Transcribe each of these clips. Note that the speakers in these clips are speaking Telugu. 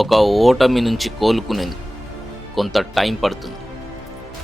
ఒక ఓటమి నుంచి కోలుకునేందుకు కొంత టైం పడుతుంది.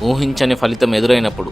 ఊహించని ఫలితం ఎదురైనప్పుడు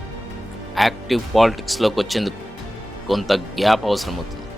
యాక్టివ్ పాలిటిక్స్లోకి వచ్చేందుకు కొంత గ్యాప్ అవసరమవుతుంది.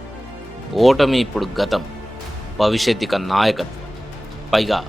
ఓటమి ఇప్పుడు గతం భవిష్యత్తిక నాయకత్వం. పైగా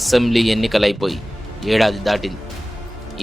అసెంబ్లీ ఎన్నికలైపోయి ఏడాది దాటింది.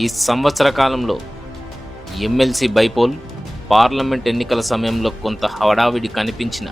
ఈ సంవత్సర కాలంలో ఎమ్మెల్సీ బైపోల్ పార్లమెంట్ ఎన్నికల సమయంలో కొంత హడావిడి కనిపించిన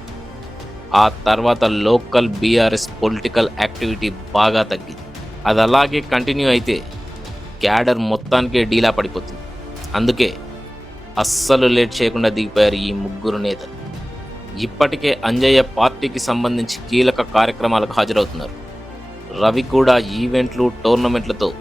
ఆ తర్వాత లోకల్ బీఆర్ఎస్ పొలిటికల్ యాక్టివిటీ బాగా తగ్గింది. అది అలాగే కంటిన్యూ అయితే క్యాడర్ మొత్తానికే డీలా పడిపోతుంది. అందుకే అస్సలు లేట్ చేయకుండా దిగిపోయారు ఈ ముగ్గురు నేతలు. ఇప్పటికే అంజయ్య పార్టీకి సంబంధించి కీలక కార్యక్రమాలకు హాజరవుతున్నారు. రవి కూడా ఈవెంట్లు టోర్నమెంట్లతో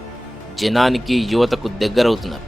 జనానికి యువతకు దగ్గరవుతున్నారు.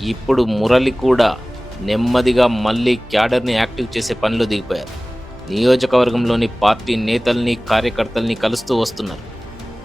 ఇప్పుడు మురళి కూడా నెమ్మదిగా మళ్ళీ క్యాడర్ని యాక్టివ్ చేసే పనిలో దిగిపోయారు. నియోజకవర్గంలోని పార్టీ నేతల్ని కార్యకర్తల్ని కలుస్తూ వస్తున్నారు.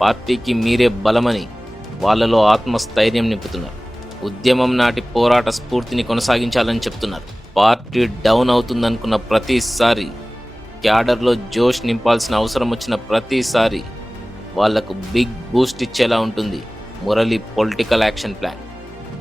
పార్టీకి మీరే బలమని వాళ్ళలో ఆత్మస్థైర్యం నింపుతున్నారు. ఉద్యమం నాటి పోరాట స్ఫూర్తిని కొనసాగించాలని చెప్తున్నారు. పార్టీ డౌన్ అవుతుందనుకున్న ప్రతిసారి క్యాడర్లో జోష్ నింపాల్సిన అవసరం వచ్చిన ప్రతిసారి వాళ్ళకు బిగ్ బూస్ట్ ఇచ్చేలా ఉంటుంది. Murali political action plan.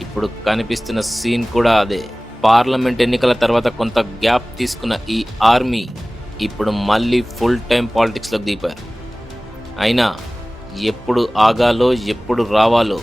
ఇప్పుడు కనిపిస్తున్న సీన్ కూడా అదే. పార్లమెంట్ ఎన్నికల తర్వాత కొంత గ్యాప్ తీసుకున్న ఈ ఆర్మీ ఇప్పుడు మళ్ళీ ఫుల్ టైం పాలిటిక్స్లోకి దిగిపోయారు. అయినా ఎప్పుడు ఆగాలో ఎప్పుడు రావాలో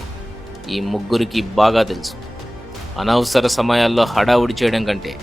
ఈ ముగ్గురికి బాగా తెలుసు. అనవసర సమయాల్లో హడావుడి చేయడం కంటే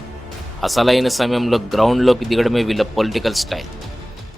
అసలైన సమయంలో గ్రౌండ్లోకి దిగడమే వీళ్ళ పొలిటికల్ స్టైల్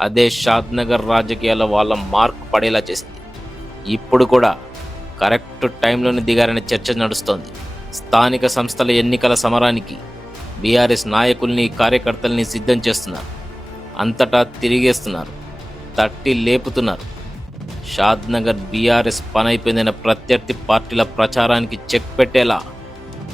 అదే షాద్నగర్ రాజకీయాల వాళ్ళ మార్క్ పడేలా చేసింది. ఇప్పుడు కూడా కరెక్ట్ టైంలోనే దిగారనే చర్చ నడుస్తోంది. స్థానిక సంస్థల ఎన్నికల సమరానికి బీఆర్ఎస్ నాయకుల్ని కార్యకర్తల్ని సిద్ధం చేస్తున్నారు. అంతటా తిరిగేస్తున్నారు. తట్టి లేపుతున్నారు. షాద్నగర్ బీఆర్ఎస్ పనైపోయిందన్న ప్రత్యర్థి పార్టీల ప్రచారానికి చెక్ పెట్టేలా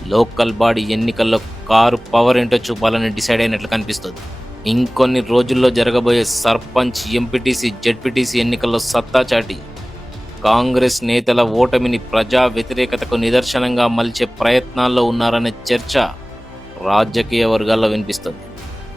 లోకల్ బాడీ ఎన్నికల్లో కారు పవర్ ఏంటో చూపాలని డిసైడ్ అయినట్లు కనిపిస్తుంది. ఇంకొన్ని రోజుల్లో జరగబోయే సర్పంచ్ ఎంపీటీసీ జెడ్పీటీసీ ఎన్నికల్లో సత్తా చాటి కాంగ్రెస్ నేతల ఓటమిని ప్రజా వ్యతిరేకతకు నిదర్శనంగా మలిచే ప్రయత్నాల్లో ఉన్నారనే చర్చ రాజకీయ వర్గాల్లో వినిపిస్తుంది.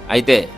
అయితే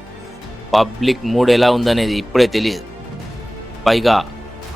పబ్లిక్ మూడ్ ఎలా ఉందనేది ఇప్పుడే తెలియదు. పైగా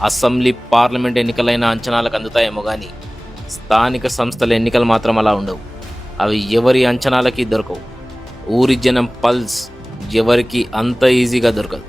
అసెంబ్లీ పార్లమెంట్ ఎన్నికలైన అంచనాలకు అందుతాయేమో కానీ స్థానిక సంస్థల ఎన్నికలు మాత్రం అలా ఉండవు. అవి ఎవరి అంచనాలకి దొరకవు. ఊరి జనం పల్స్ ఎవరికి అంత ఈజీగా దొరకదు.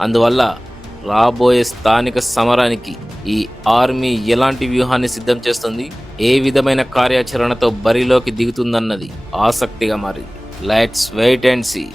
అందువల్ల రాబోయే స్థానిక సమరానికి ఈ ఆర్మీ ఎలాంటి వ్యూహాన్ని సిద్ధం చేస్తుంది? ఏ విధమైన కార్యాచరణతో బరిలోకి దిగుతుందన్నది ఆసక్తిగా మారింది. Let's wait and see.